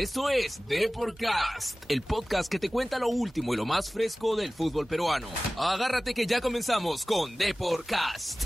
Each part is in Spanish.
Esto es Deporcast, el podcast que te cuenta lo último y lo más fresco del fútbol peruano. Agárrate que ya comenzamos con Deporcast.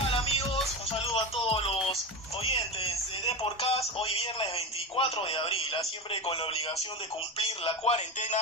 Hola amigos, un saludo a todos los oyentes de Deporcast. Hoy viernes 24 de abril, ¿ah? siempre con la obligación de cumplir la cuarentena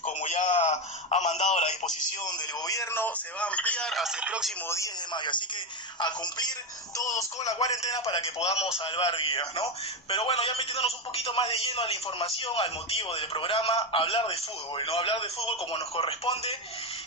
como ya ha mandado la disposición del gobierno, se va a ampliar hasta el próximo 10 de mayo. Así que a cumplir todos con la cuarentena para que podamos salvar vidas, ¿no? Pero bueno, ya metiéndonos un poquito más de lleno a la información, al motivo del programa, hablar de fútbol, ¿no? Hablar de fútbol como nos corresponde.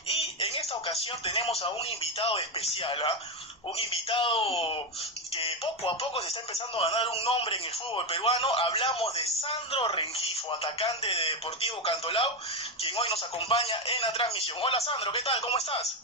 Y en esta ocasión tenemos a un invitado especial, ¿ah? Un invitado que poco a poco se está empezando a ganar un nombre en el fútbol peruano. Hablamos de Sandro Rengifo, atacante de Deportivo Cantolao, quien hoy nos acompaña en la transmisión. Hola Sandro, ¿qué tal? ¿Cómo estás?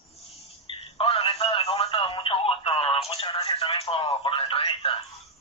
Hola, ¿qué tal? ¿Cómo estás? Mucho gusto. Muchas gracias también por, por la entrevista.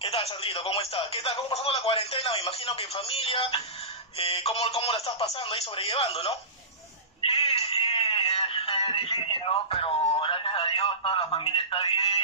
¿Qué tal, Sandrito? ¿Cómo estás? ¿Qué tal? ¿Cómo pasando la cuarentena? Me imagino que en familia. Eh, ¿cómo, ¿Cómo la estás pasando ahí sobrellevando, no? Sí, sí, es, es difícil, ¿no? Pero gracias a Dios toda la familia está bien.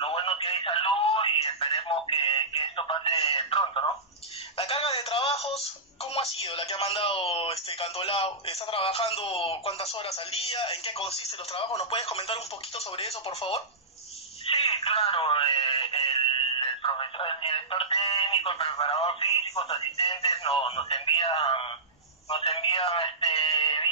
Lo bueno que hay salud y esperemos que, que esto pase pronto, ¿no? La carga de trabajos, ¿cómo ha sido la que ha mandado este Cantolao? ¿Está trabajando cuántas horas al día? ¿En qué consisten los trabajos? ¿Nos puedes comentar un poquito sobre eso, por favor? Sí, claro. Eh, el, el profesor, el director técnico, el preparador físico, los asistentes nos, nos envían nos envían este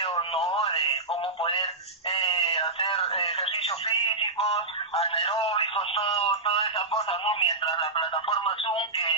videos no de cómo poder eh, hacer ejercicios físicos anaeróbicos todo todas esas cosas no mientras la plataforma Zoom que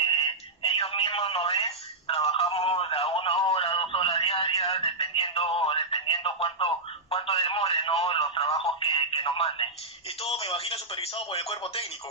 ellos mismos nos ven trabajamos a una hora dos horas diarias dependiendo dependiendo cuánto cuánto demore no los trabajos que, que nos manden. Y todo, me imagino, supervisado por el cuerpo técnico.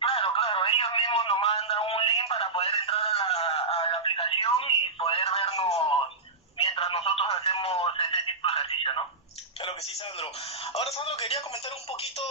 Claro, claro, ellos mismos nos mandan un link para poder entrar a la, a la aplicación y poder vernos mientras nosotros hacemos tipo de ¿no? Claro que sí, Sandro. Ahora, Sandro, quería comentar un poquito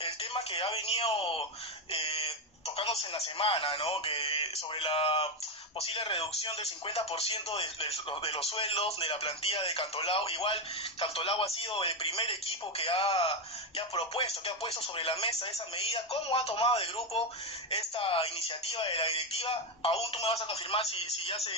el tema que ha venido eh, tocándose en la semana, ¿no? Que sobre la posible reducción del 50% de, de, los sueldos de la plantilla de Cantolao. Igual, Cantolao ha sido el primer equipo que ha, que propuesto, que ha puesto sobre la mesa esa medida. ¿Cómo ha tomado el grupo esta iniciativa de la directiva? Aún tú me vas a confirmar si, si ya se,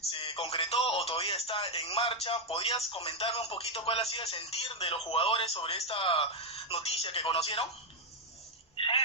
se concretó o todavía está en marcha. ¿Podrías comentarme un poquito cuál ha sido el sentir de los jugadores sobre esta noticia que conocieron?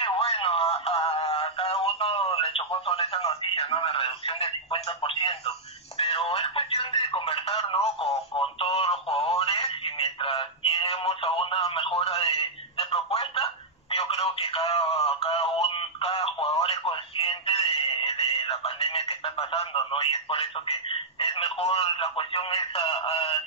Bueno, a, a, cada uno le chocó sobre esa noticia, ¿no? La reducción del 50%. Pero es cuestión de conversar, ¿no? Con, todos los jugadores y mientras lleguemos a una mejora de, propuesta, yo creo que cada, cada, un, cada jugador es consciente de, de, la pandemia que está pasando, ¿no? Y es por eso que es mejor, la cuestión es a, a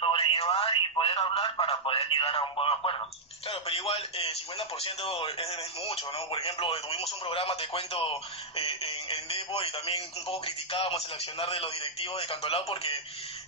sobrellevar y poder hablar para poder llegar a un buen acuerdo. Claro, pero igual eh, 50% es, es, mucho, ¿no? Por ejemplo, tuvimos un programa, te cuento, eh, en, en Depo y también un poco criticábamos el accionar de los directivos de Cantolao porque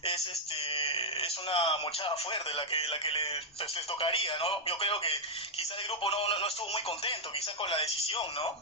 es este es una mochada fuerte la que la que les, tocaría, ¿no? Yo creo que quizá el grupo no, no, estuvo muy contento, quizá con la decisión, ¿no?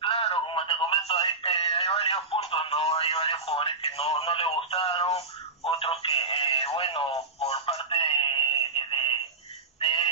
Claro, como te comento, hay, eh, varios puntos, ¿no? Hay varios jugadores que no, no le gustaron, otros que, eh, bueno, por parte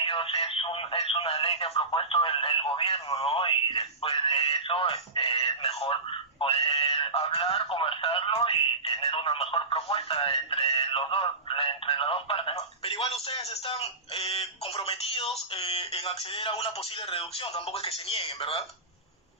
ellos es, un, es una ley que ha propuesto el, el gobierno, ¿no? Y después de eso eh, es mejor poder hablar, conversarlo y tener una mejor propuesta entre los dos, entre las dos partes, ¿no? Pero igual ustedes están eh, comprometidos eh, en acceder a una posible reducción, tampoco es que se nieguen, ¿verdad?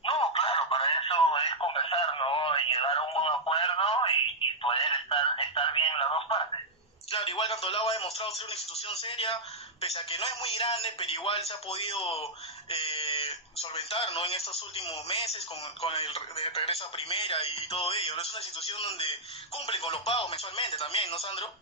No, claro, para eso es conversar, ¿no? Y llegar a un buen acuerdo y, y poder estar, estar bien las dos partes. Claro, igual Cantolao ha demostrado ser una institución seria, pese a que no es muy grande, pero igual se ha podido eh, solventar ¿no? en estos últimos meses con, con el regreso a primera y, todo ello. Es una institución donde cumplen con los pagos mensualmente también, ¿no, Sandro?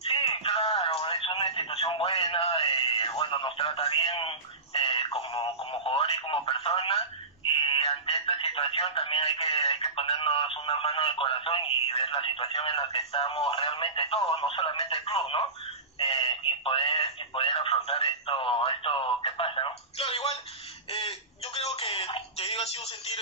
Sí, claro, es una institución buena, eh, bueno, nos trata bien eh, como, como jugadores y como personas y ante esta situación también hay que, hay que ponernos una mano en el corazón y ver la situación en la que estamos realmente todos, no solamente el club, ¿no?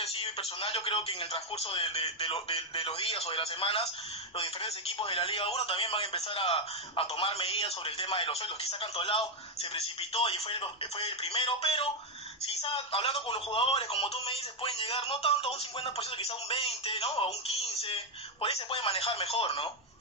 Así personal, yo creo que en el transcurso de, de, los días o de las semanas, los diferentes equipos de la Liga 1 también van a empezar a, tomar medidas sobre el tema de los sueldos. Quizá Cantolao se precipitó y fue el, fue el primero, pero quizá hablando con los jugadores, como tú me dices, pueden llegar no tanto a un 50%, quizá a un 20%, ¿no? A un 15%, por ahí se puede manejar mejor, ¿no?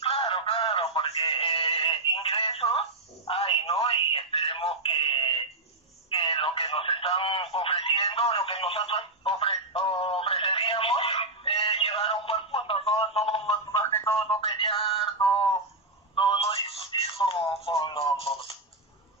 Claro, claro, porque eh, ingresos hay, ¿no? Y esperemos que lo que nos están ofreciendo, lo que nosotros ofre, ofreceríamos, eh, llegar a un buen punto, no, no, más que todo no pelear, no, no, no discutir con, con, los,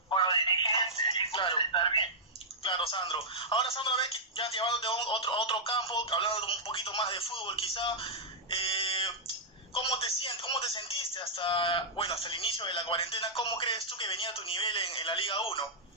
con los dirigentes y claro. estar bien. Claro, Sandro. Ahora, Sandro, ver, ya llevándote a otro, otro campo, hablando un poquito más de fútbol, quizá, eh, ¿cómo te sientes, cómo te sentiste hasta, bueno, hasta el inicio de la cuarentena? ¿Cómo crees tú que venía tu nivel en, en la Liga 1?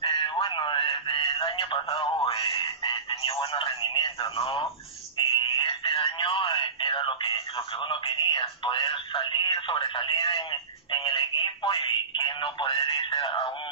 Eh, bueno, desde el año pasado eh, tenía buenos rendimientos, ¿no? Y este año eh, era lo que lo que uno quería, poder salir, sobresalir en, en el equipo y que no poder irse a un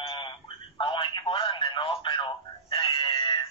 a un equipo grande, ¿no? Pero eh,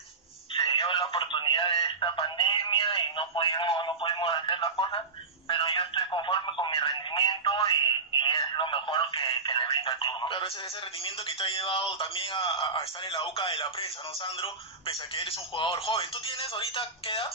se dio la oportunidad de esta pandemia y no pudimos, no pudimos hacer la cosa, pero yo estoy conforme con mi rendimiento y, es lo mejor que, que, le brinda al club, ¿no? Claro, ese es ese rendimiento que te ha llevado también a, a, estar en la boca de la prensa, ¿no, Sandro? Pese a que eres un jugador joven. ¿Tú tienes ahorita qué edad?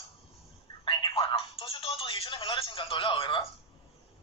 24. Entonces todas tus divisiones menores en Cantolao, ¿verdad?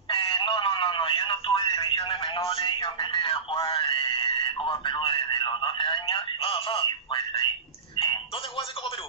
Eh, no, no, no, no, yo no tuve divisiones menores, yo empecé a jugar eh, Copa Perú desde los 12 años y, Ajá. y pues ahí, sí. ¿Dónde jugaste Copa Perú?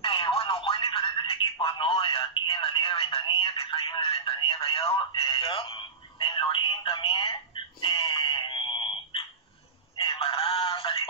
Eh, bueno, jugué en diferentes equipos, ¿no? Aquí en la Liga de Ventanilla, que soy yo de Ventanilla Callao, eh, ¿Ya? en Lorín también, eh,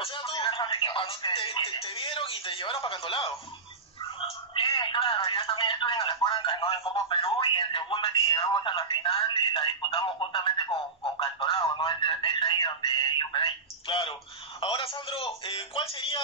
O sea, tú, a ti te, te, te vieron y te llevaron para Cantolao. Sí, claro, yo también estuve en el Escuela ¿no? en Copa Perú y en segunda que llegamos a la final y la disputamos justamente con, con Cantolao, ¿no? Es, es ahí donde yo me. Claro. Ahora, Sandro, eh, ¿cuál sería,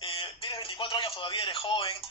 eh, tienes 24 años, todavía eres joven,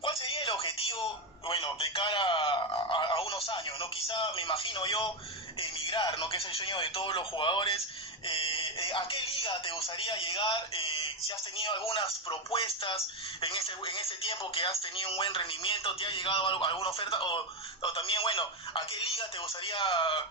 cuál sería el objetivo, bueno, de cara a, a- a unos años, ¿no? Quizá, me imagino yo, emigrar, ¿no? Que es el sueño de todos los jugadores. Eh, eh, ¿A qué liga te gustaría llegar? Eh, si has tenido algunas propuestas en este, en este tiempo que has tenido un buen rendimiento, ¿te ha llegado alguna oferta? O, o también, bueno, ¿a qué liga te gustaría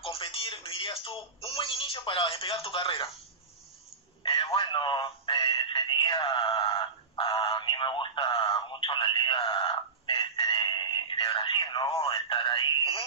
competir, dirías tú, un buen inicio para despegar tu carrera? Bueno, eh, sería, a mí me gusta mucho la liga este, de, de Brasil, ¿no? Estar ahí, Ujú.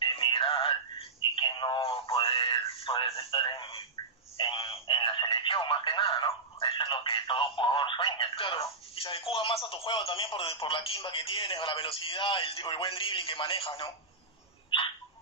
emigrar y que no poder, poder estar en, en, en la selección, más que nada, ¿no? Eso es lo que todo jugador sueña, creo, Claro, ¿no? y se adecua más a tu juego también por, la quimba que tienes, a la velocidad, el, el buen dribbling que manejas, ¿no?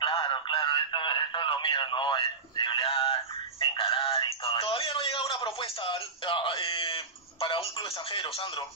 Claro, claro, eso, eso es lo mío, ¿no? Es driblar, encarar y todo. Todavía no ha llegado una propuesta ah, eh, para un club extranjero, Sandro.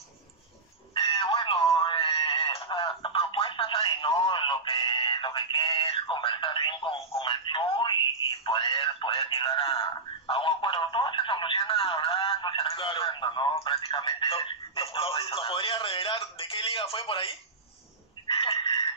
Claro. ¿no? Prácticamente ¿No, es, no- es todo no- eso, ¿Nos ¿no? podría revelar de qué liga fue por ahí?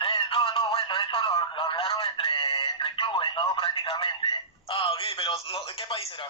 Eh, no, no, bueno, eso lo, lo hablaron entre, entre clubes, ¿no? Prácticamente. Ah, ok, pero no, ¿de qué país será?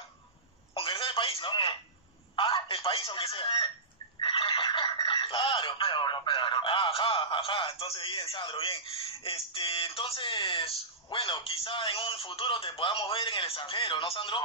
Aunque sea el país, ¿no? Eh, ¿Ah? El país, aunque sea. Eh, Claro. Europeo, europeo, europeo. Ah, Ajá, ajá, entonces bien, Sandro, bien. Este, entonces, bueno, quizá en un futuro te podamos ver en el extranjero, ¿no, Sandro?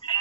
Sí,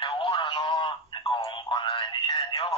seguro, ¿no? Con, con la bendición de Dios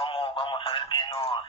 vamos, a ver qué nos,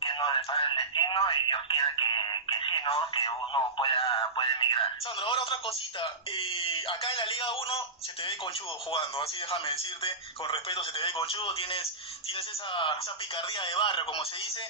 qué nos depara el destino y Dios quiera que, que sí, ¿no? Que uno pueda, pueda emigrar. Sandro, ahora otra cosita. Eh, acá en la Liga 1 se te ve conchudo jugando, así déjame decirte, con respeto se te ve conchudo, tienes, tienes esa, esa picardía de barrio, como se dice,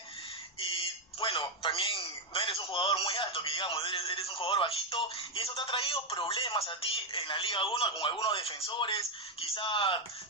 y bueno, también no eres un jugador muy alto, que digamos, eres, eres un jugador bajito, y eso te ha traído problemas a ti en la Liga 1 con algunos defensores, quizá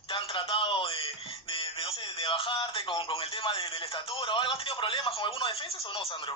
te han tratado de, de, de, no sé, de bajarte con, con el tema de, de la estatura o algo, ¿has tenido problemas con algunos defensas o no, Sandro?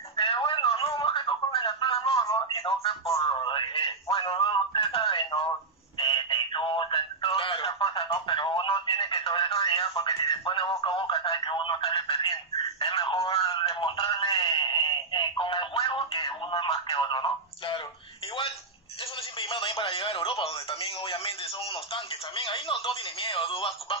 Eh, bueno, no, más que todo con la altura no, ¿no? Sino que por, eh, bueno, usted sabe, ¿no? Eh, te insultan, todas Claro. esas cosas, ¿no? Pero uno tiene que sobre llegar porque si se pone boca a boca sabe que uno sale perdiendo. Es mejor demostrarle eh, eh, con el juego que uno es más que otro, ¿no? Claro, igual eso no es impedimento también para llegar a Europa, donde también obviamente son unos tanques también. Ahí no, no tienes miedo, tú vas, vas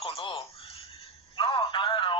con todo. No, claro,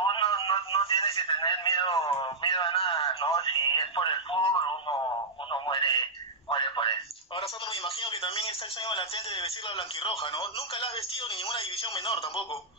tener miedo, miedo a nada, ¿no? Si es por el fútbol, uno, uno muere, muere por eso. Ahora, Sandro, me imagino que también está el sueño latente de vestir la blanquirroja, ¿no? Nunca la has vestido ni ninguna división menor tampoco.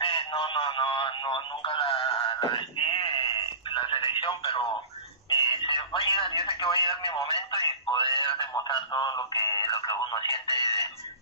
Eh, no, no, no, no, nunca la, la vestí, eh, la selección, pero eh, se va a llegar, yo sé que va a llegar mi momento y poder demostrar todo lo que, lo que uno siente,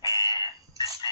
eh, este,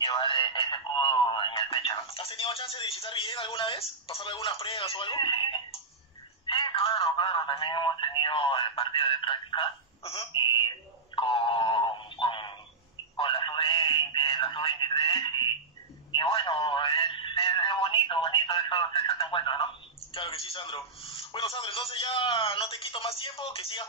llevar e-, ese escudo en el pecho. ¿Has tenido chance de visitar Villena alguna vez? ¿Pasar algunas pruebas o algo? Sí, claro, claro, también hemos tenido el partido de práctica Ajá. y con, con, con la sub-20, la sub-23 y, y bueno, es, es, bonito, bonito esos, esos encuentros, ¿no? Claro que sí, Sandro. Bueno, Sandro, entonces ya no te quito más tiempo, que sigas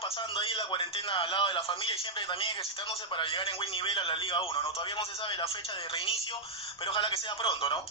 pasando ahí la cuarentena al lado de la familia y siempre también ejercitándose para llegar en buen nivel a la Liga 1, ¿no? Todavía no se sabe la fecha de reinicio, pero ojalá que sea pronto, ¿no?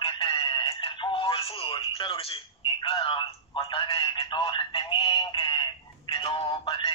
Que es el, es el fútbol. El fútbol, claro que sí. Y claro, contar que, que todos estén bien, que, que no pase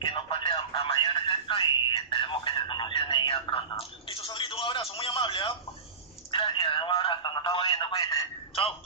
que no pase a, a mayores esto y esperemos que se solucione ya pronto. Listo, Sandrito, un abrazo, muy amable, ¿ah? Gracias, un abrazo, nos estamos viendo, cuídense. Chao.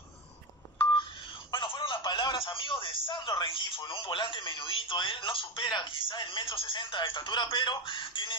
Bueno, fueron las palabras, amigos, de Sandro Rengifo, ¿no? un volante menudito. Él no supera quizá el metro sesenta de estatura, pero tiene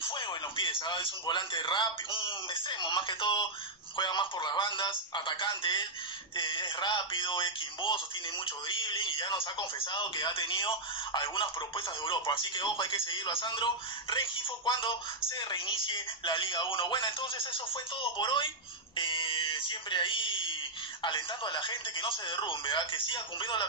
fuego en los pies. ¿sabes? Es un volante rápido, un extremo más que todo. Juega más por las bandas, atacante él, eh, es rápido, es quimboso, tiene mucho dribbling y ya nos ha confesado que ha tenido algunas propuestas de Europa. Así que ojo, hay que seguirlo a Sandro Rengifo cuando se reinicie la Liga 1. Bueno, entonces eso fue todo por hoy. Eh, siempre ahí alentando a la gente que no se derrumbe, ¿ah? que siga cumpliendo la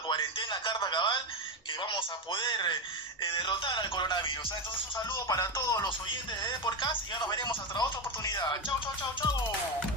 cuarentena carta cabal, que vamos a poder eh, derrotar al coronavirus. ¿ah? Entonces un saludo para todos los oyentes de Deporcast y ya nos veremos hasta otra oportunidad. Chau, chau, chau, chau.